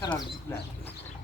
tarafı cüpler.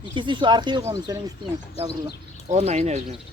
İkisi şu arkaya konmuş senin üstüne yavrular. Onunla yine özlüyorum.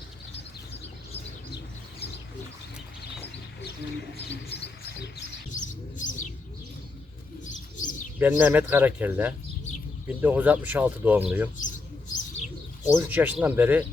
Ben Mehmet Karakelle. 1966 doğumluyum. 13 yaşından beri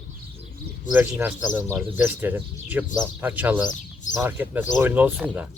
güvercin hastalığım vardı. Beslerim. Çıplak, paçalı, fark etmez oyunlu olsun da.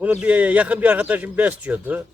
Bunu bir yakın bir arkadaşım besliyordu.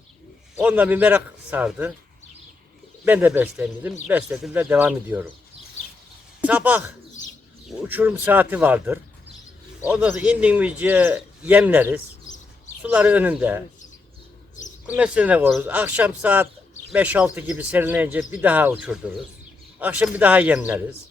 Ondan bir merak sardı. Ben de besleyeyim dedim. Besledim ve devam ediyorum. Sabah uçurum saati vardır. Ondan sonra indiğimizce yemleriz. Suları önünde. Kumesine koruruz. Akşam saat 5-6 gibi serinleyince bir daha uçurduruz. Akşam bir daha yemleriz.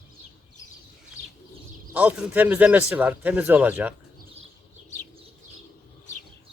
Altını temizlemesi var. Temiz olacak.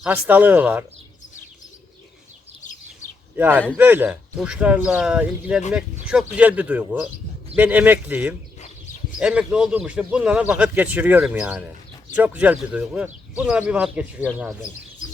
Hastalığı var. Yani böyle. Kuşlarla ilgilenmek çok güzel bir duygu. Ben emekliyim. Emekli olduğum için bunlarla vakit geçiriyorum yani. Çok güzel bir duygu. Bunlarla bir vakit geçiriyorum yani.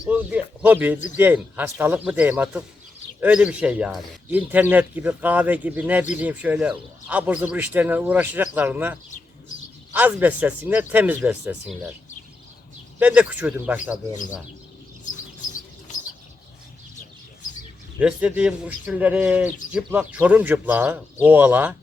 Bu bir hobi, bir deyim. Hastalık mı deyim artık. Öyle bir şey yani. İnternet gibi, kahve gibi ne bileyim şöyle abur zubur işlerine uğraşacaklarına az beslesinler, temiz beslesinler. Ben de küçüğüydüm başladığımda. Beslediğim kuş türleri cıplak, çorum cıplağı, koala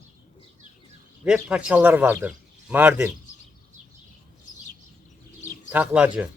ve paçalar vardır. Mardin. Taklacı.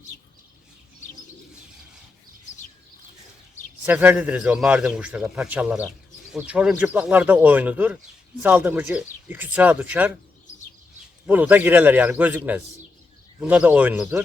Seferlidiriz o Mardin kuşlara, paçalara. Bu çorum cıplaklarda oyunudur. Saldırmacı 2 saat uçar. Bunu da girerler yani gözükmez. Bunda da oyunludur.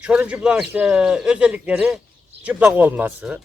Çorum cıplağın işte özellikleri cıplak olması,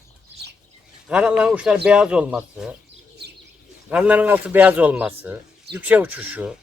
kanatların uçları beyaz olması, karnların altı beyaz olması, yüksek uçuşu.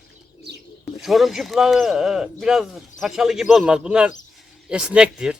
Çorum cıplağı e, biraz paçalı gibi olmaz. Bunlar esnektir.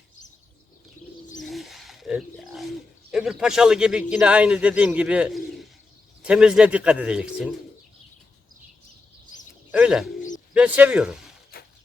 E, Öbür paçalı gibi yine aynı dediğim gibi temizliğe dikkat edeceksin. Öyle. Ben seviyorum.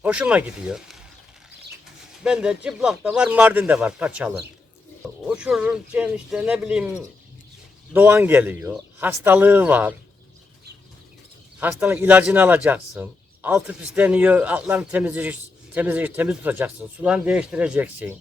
Hoşuma gidiyor. Ben de cıplakta var, Mardin'de var paçalı. Uçururken işte ne bileyim doğan geliyor. Hastalığı var. Hastanın ilacını alacaksın. Altı pisleniyor, altlarını temizleyeceksin, temizleyecek, temiz tutacaksın. Sularını değiştireceksin.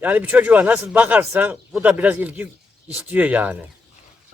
Yani bir çocuğa nasıl bakarsan bu da biraz ilgi istiyor yani.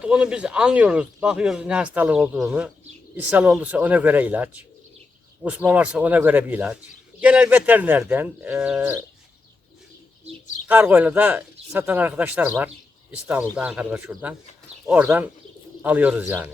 Onu biz anlıyoruz, bakıyoruz ne hastalık olduğunu. İshal olduysa ona göre ilaç. Kusma varsa ona göre bir ilaç. Genel veterinerden, e, kargoyla da satan arkadaşlar var. İstanbul'da, Ankara'da şuradan. Oradan alıyoruz yani.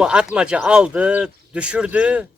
Atmaca aldı, düşürdü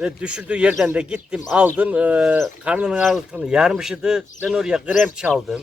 ve düşürdüğü yerden de gittim aldım. Ee, karnının altını yarmışydı. Ben oraya krem çaldım.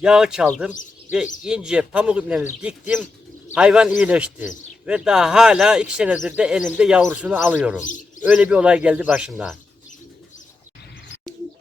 Yağ çaldım ve ince pamuk iplerini diktim. Hayvan iyileşti. Ve daha hala iki senedir de elimde yavrusunu alıyorum. Öyle bir olay geldi başımda.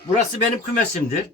Burası benim kümesimdir.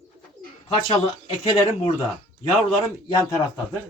Paçalı ekelerim burada. Yavrularım yan taraftadır.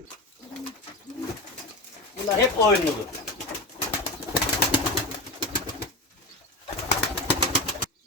Bunlar hep oyunludur.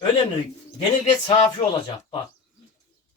Önemli. Genelde safi olacak bak.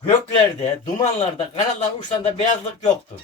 Göklerde, dumanlarda, kanatların uçlarında beyazlık yoktur.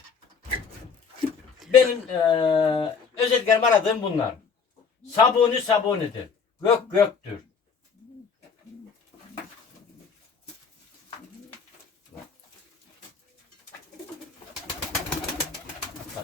Benim eee özelliklerim aradığım bunlar. Sabuni sabunidir. Gök göktür.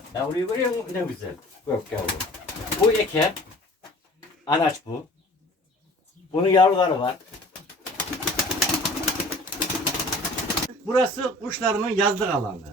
Bak yavruyu görüyor musun? Ne güzel. Gök yavru. Bu eke. Anaç bu. Bunun yavruları var. Burası kuşlarımın yazlık alanı.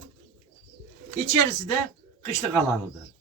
İçerisi de kışlık alanıdır.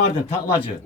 Mardin taklacı.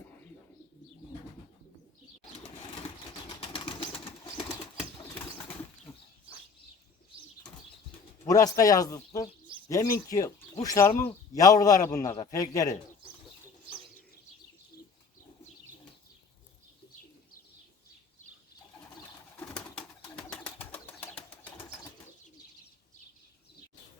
Burası da yazlıktı. Deminki kuşlarımın yavruları bunlar da, felkleri.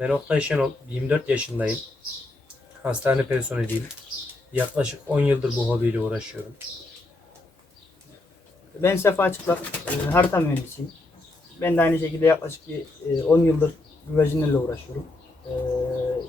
Ben Oktay Şenol, 24 yaşındayım. Hastane personeliyim. Yaklaşık 10 yıldır bu hobiyle uğraşıyorum. Ben Sefa Çıplak, e, harita mühendisiyim. Ben de aynı şekilde yaklaşık bir e, 10 yıldır güvercinlerle uğraşıyorum. E,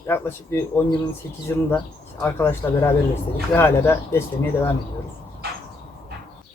yaklaşık bir 10 yılın 8 yılında arkadaşla beraber besledik ve hala da beslemeye devam ediyoruz.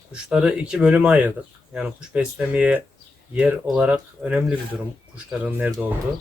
Kuşları iki bölüme ayırdık. Yani kuş beslemeye yer olarak önemli bir durum kuşların nerede olduğu.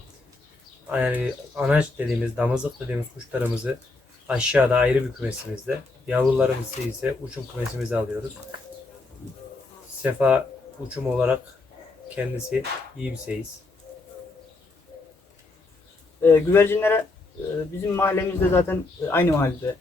Yani anaç dediğimiz, damızlık dediğimiz kuşlarımızı aşağıda ayrı bir kümesimizde, yavrularımızı ise uçum kümesimize alıyoruz. Sefa uçum olarak kendisi iyi bir seyis. E, güvercinlere bizim mahallemizde zaten e, aynı mahallede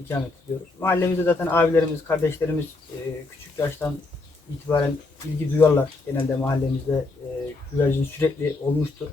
ikamet ediyoruz. Mahallemizde zaten abilerimiz, kardeşlerimiz e, küçük yaştan itibaren ilgi duyarlar. Genelde mahallemizde e, güvercin sürekli olmuştur.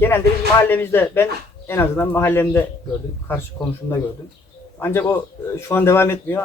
Genelde biz mahallemizde ben en azından mahallemde gördüm. Karşı komşumda gördüm. Ancak o e, şu an devam etmiyor.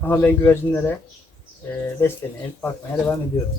Ama ben güvercinlere e, beslemeye, bakmaya devam ediyorum.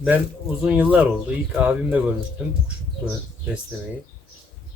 Ben uzun yıllar oldu. İlk abimle görmüştüm kuş beslemeyi.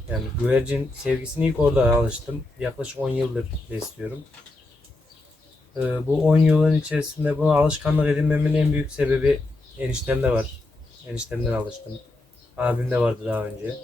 Yani güvercin sevgisini ilk orada alıştım. Yaklaşık 10 yıldır besliyorum. Ee, bu 10 yılın içerisinde buna alışkanlık edinmemin en büyük sebebi eniştemde var. Eniştemden alıştım. Abimde vardı daha önce.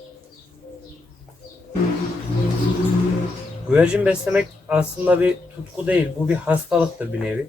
Güvercin beslemek aslında bir tutku değil. Bu bir hastalıktır bir nevi.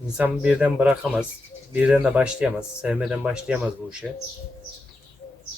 İnsan birden bırakamaz. Birden de başlayamaz. Sevmeden başlayamaz bu işe.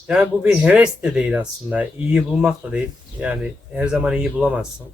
Yani bu bir heves de değil aslında. İyiyi bulmak da değil. Yani her zaman iyi bulamazsın.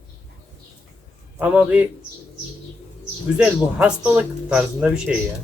Ama bir güzel bu hastalık tarzında bir şey ya.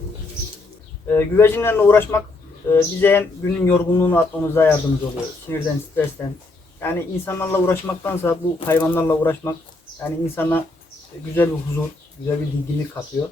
E, güvercinlerle uğraşmak e, bize hem günün yorgunluğunu atmamıza yardımcı oluyor. Sinirden, stresten. Yani insanlarla uğraşmaktansa bu hayvanlarla uğraşmak yani insana güzel bir huzur, güzel bir dinginlik katıyor.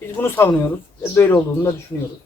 Biz bunu savunuyoruz ve böyle olduğunu da düşünüyoruz.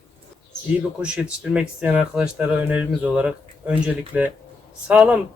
İyi bir kuş yetiştirmek isteyen arkadaşlara önerimiz olarak öncelikle sağlam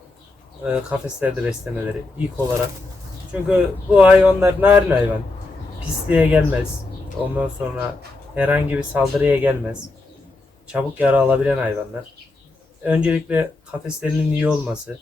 e, kafeslerde beslemeleri ilk olarak. Çünkü bu hayvanlar narin hayvan. Pisliğe gelmez. Ondan sonra herhangi bir saldırıya gelmez. Çabuk yara alabilen hayvanlar. Öncelikle kafeslerinin iyi olması.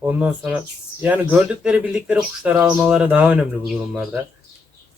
Ondan sonra yani gördükleri bildikleri kuşları almaları daha önemli bu durumlarda.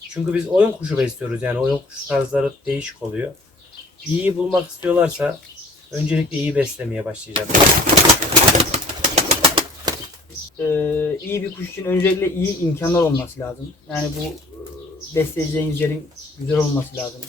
Çünkü biz oyun kuşu besliyoruz yani oyun kuşu tarzları değişik oluyor. İyiyi bulmak istiyorlarsa öncelikle iyi beslemeye başlayacaklar. Ee, iyi bir kuş için öncelikle iyi imkanlar olması lazım. Yani bu e, besleyeceğiniz yerin güzel olması lazım.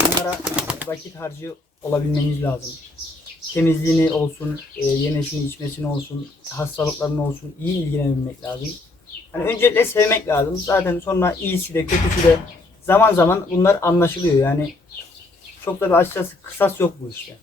Bunlara vakit harcı olabilmeniz lazım. Temizliğini olsun, e, yemesini içmesini olsun, hastalıklarını olsun iyi ilgilenebilmek lazım. Hani öncelikle sevmek lazım. Zaten sonra iyisi de kötüsü de zaman zaman bunlar anlaşılıyor. Yani çok da bir açıkçası kısas yok bu işte.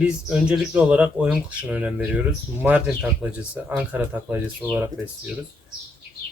Biz öncelikli olarak oyun kuşuna önem veriyoruz. Mardin taklacısı, Ankara taklacısı olarak besliyoruz.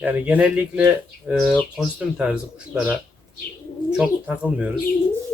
Yani genellikle e, kostüm tarzı kuşlara çok takılmıyoruz.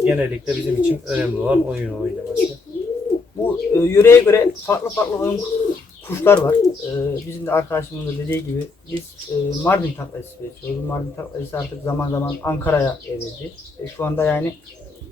Genellikle bizim için önemli olan oyun oynaması. Bu e, yöreye göre farklı farklı oyun kuşlar var. E, bizim de arkadaşımın da dediği gibi biz e, Mardin taklacısı besliyoruz. Mardin taklacısı artık zaman zaman Ankara'ya evrildi. E, şu anda yani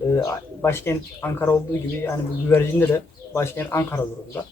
e, başkent Ankara olduğu gibi yani bu güvercinde de başkent Ankara durumda.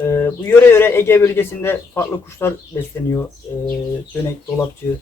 E, bu yöre yöre Ege bölgesinde farklı kuşlar besleniyor. E, dönek, dolapçı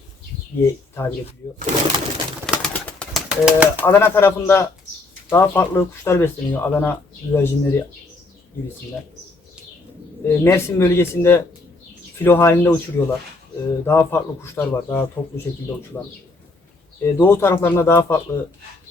diye tabir ediliyor. E, Adana tarafında daha farklı kuşlar besleniyor. Adana güvercinleri gibisinden. E, Mersin bölgesinde filo halinde uçuruyorlar. E, daha farklı kuşlar var. Daha toplu şekilde uçulan. E, doğu taraflarında daha farklı.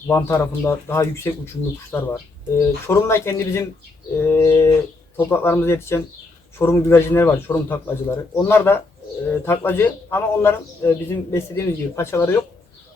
Van tarafında daha yüksek uçumlu kuşlar var. E, Çorum'da kendi bizim e, topraklarımızda yetişen Çorum güvercinleri var. Çorum taklacıları. Onlar da e, taklacı ama onların e, bizim beslediğimiz gibi paçaları yok.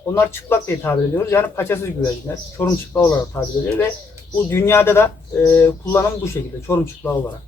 Onlar çıplak diye tabir ediyoruz. Yani paçasız güvercinler. Çorum çıplağı olarak tabir ediliyor ve bu dünyada da e, kullanım bu şekilde. Çorum çıplağı olarak.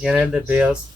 Genelde beyaz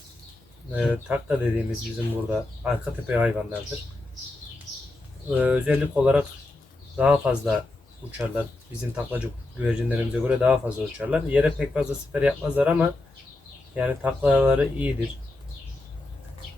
e, takla dediğimiz bizim burada arka tepe hayvanlardır. E, özellik olarak daha fazla uçarlar. Bizim taklacı güvercinlerimize göre daha fazla uçarlar. Yere pek fazla siper yapmazlar ama yani taklaları iyidir.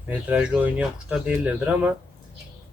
Metrajlı oynayan kuşlar değillerdir ama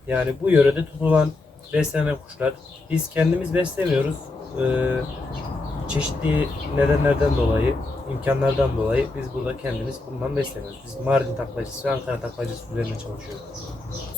yani bu yörede tutulan beslenen kuşlar. Biz kendimiz beslemiyoruz. Ee, çeşitli nedenlerden dolayı, imkanlardan dolayı biz burada kendimiz bundan besleniyoruz. Biz Mardin taklacısı ve Ankara taklacısı üzerine çalışıyoruz.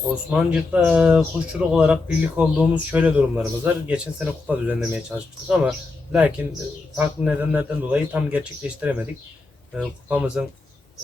Osmancık'ta kuşçuluk olarak birlik olduğumuz şöyle durumlarımız var. Geçen sene kupa düzenlemeye çalışmıştık ama lakin e, farklı nedenlerden dolayı tam gerçekleştiremedik. E, Kupamızın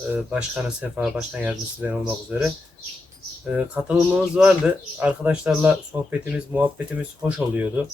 e, başkanı Sefa, başkan yardımcısı ben olmak üzere e, katılımımız vardı. Arkadaşlarla sohbetimiz, muhabbetimiz hoş oluyordu.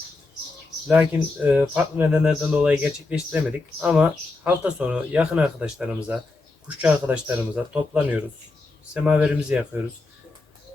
Lakin e, farklı nedenlerden dolayı gerçekleştiremedik. Ama hafta sonu yakın arkadaşlarımıza, kuşçu arkadaşlarımıza toplanıyoruz. Semaverimizi yakıyoruz.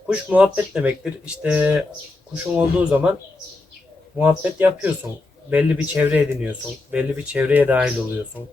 Kuş muhabbet demektir. İşte kuşun olduğu zaman muhabbet yapıyorsun. Belli bir çevre ediniyorsun. Belli bir çevreye dahil oluyorsun.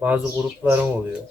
Bazı grupların oluyor.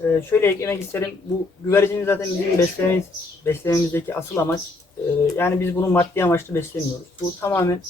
Ee, şöyle eklemek isterim. Bu güvercini zaten bizim beslememiz, beslememizdeki asıl amaç. e, yani biz bunu maddi amaçlı beslemiyoruz. Bu tamamen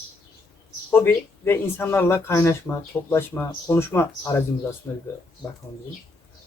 hobi ve insanlarla kaynaşma, toplaşma, konuşma aracımız aslında bir bakmamız bizim.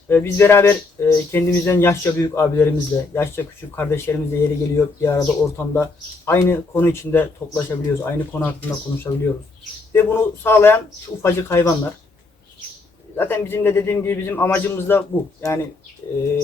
Ee, biz beraber e, kendimizden yaşça büyük abilerimizle, yaşça küçük kardeşlerimizle yeri geliyor bir arada ortamda aynı konu içinde toplaşabiliyoruz. Aynı konu hakkında konuşabiliyoruz. Ve bunu sağlayan şu ufacık hayvanlar. Zaten bizim de dediğim gibi bizim amacımız da bu. Yani e,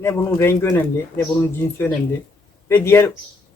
ne bunun rengi önemli, ne bunun cinsi önemli. Ve diğer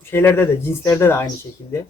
şeylerde de, cinslerde de aynı şekilde.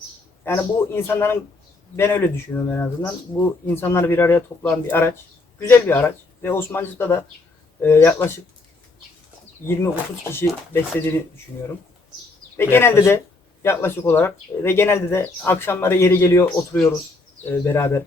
Yani bu insanların, ben öyle düşünüyorum en azından. Bu insanları bir araya toplayan bir araç. Güzel bir araç. Ve Osmancık'ta da e, yaklaşık 20-30 kişi beslediğini düşünüyorum. Ve genelde Yaklaşık. de yaklaşık olarak e, ve genelde de akşamları yeri geliyor oturuyoruz e, beraber.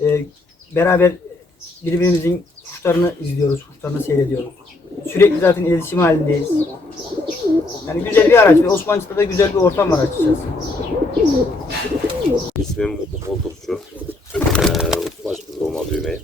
E, beraber birbirimizin kuşlarını izliyoruz, kuşlarını seyrediyoruz. Sürekli zaten iletişim halindeyiz. Yani güzel bir araç ve Osmanlıca'da da güzel bir ortam var açıkçası. İsmim Mutlu Koltukçu. Ee, Utbaşlı doğma büyüme.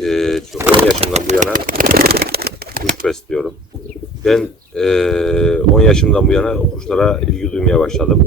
Ee, çok 10 yaşımdan bu yana kuş besliyorum. Ben ee, 10 yaşımdan bu yana kuşlara ilgi duymaya başladım.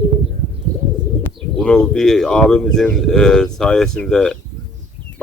Bunu bir abimizin ee, sayesinde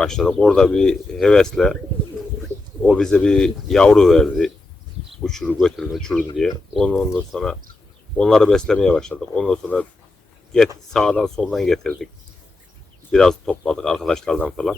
başladık. Orada bir hevesle o bize bir yavru verdi. Uçuru götürün uçurun diye. Ondan, ondan sonra onları beslemeye başladık. Ondan sonra get sağdan soldan getirdik. Biraz topladık arkadaşlardan falan.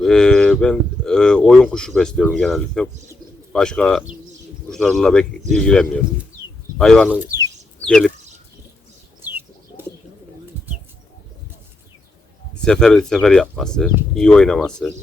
Ee, ben e, oyun kuşu besliyorum genellikle. Başka kuşlarla pek ilgilenmiyorum. Hayvanın gelip sefer sefer yapması, iyi oynaması.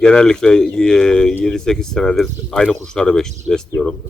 Genellikle e, 7-8 senedir aynı kuşları bes- besliyorum.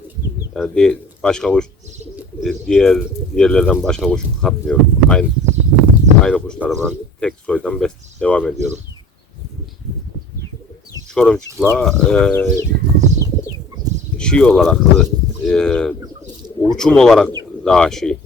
Yani başka kuş e, diğer diğerlerden başka kuş katmıyorum. Aynı aynı kuşlarımla tek soydan bes devam ediyorum. Çorumçukla e, şey olarak e, uçum olarak daha şey.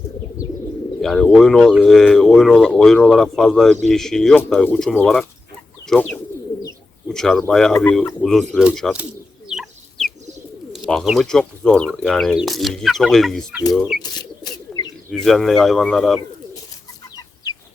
Yani oyun e, oyun oyun olarak fazla bir şey yok da uçum olarak çok uçar. Bayağı bir uzun süre uçar. Bakımı çok zor. Yani ilgi çok ilgi istiyor. Düzenli hayvanlara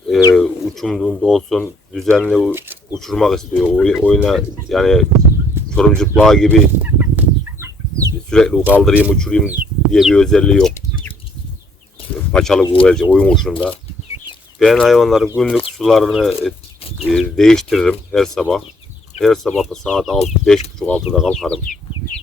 e, uçumduğunda olsun düzenli uçurmak istiyor. Oy- oyuna yani çorumcukluğa gibi sürekli kaldırayım uçurayım diye bir özelliği yok. Paçalı güvercin oyun kuşunda. Ben hayvanların günlük sularını e, e, değiştiririm her sabah. Her sabah da saat 6, 5.30-6'da kalkarım.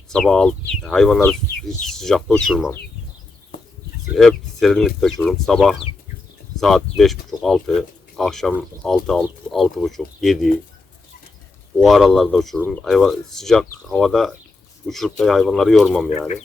Sabah alt, hayvanları hiç sıcakta uçurmam. Hep serinlikte uçururum. Sabah saat 5.30-6, akşam 6, 6, 6.30, 7. O aralarda uçururum. Hayvan, sıcak havada uçurup da hayvanları yormam yani.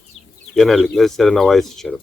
Genellikle serin havayı seçerim.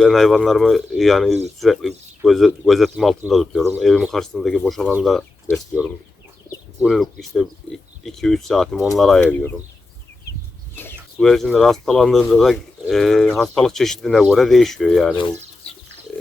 Ben hayvanlarımı yani sürekli göze- gözetim altında tutuyorum. Evimin karşısındaki boş alanda besliyorum. Günlük işte 2-3 saatimi onlara ayırıyorum. Güvercinler hastalandığında da e, hastalık çeşidine göre değişiyor yani.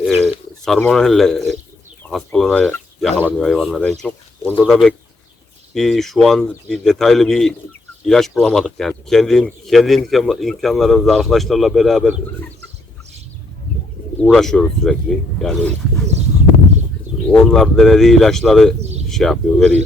E, salmonella hastalığına yakalanıyor hayvanlar en çok. Onda da bek bir şu an bir detaylı bir ilaç bulamadık yani. Kendi kendi imkan- imkanlarımızla arkadaşlarla beraber uğraşıyoruz sürekli. Yani onlar denediği ilaçları şey yapıyor, veri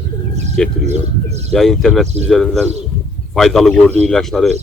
getiriyor. Ya internet üzerinden faydalı gördüğü ilaçları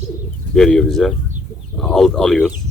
veriyor bize. Al, alıyoruz.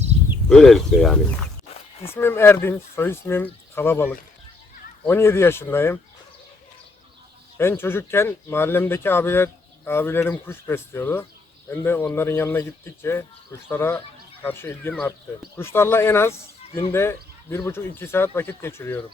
Böylelikle yani. İsmim Erdinç, soy ismim Kalabalık. 17 yaşındayım. Ben çocukken mahallemdeki abiler abilerim kuş besliyordu. Ben de onların yanına gittikçe kuşlara karşı ilgim arttı. Kuşlarla en az günde bir buçuk iki saat vakit geçiriyorum.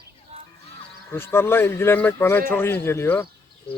Kuşlarla ilgilenmek bana çok iyi geliyor. Ee,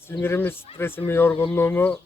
sinirimi, stresimi, yorgunluğumu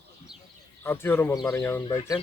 atıyorum onların yanındayken.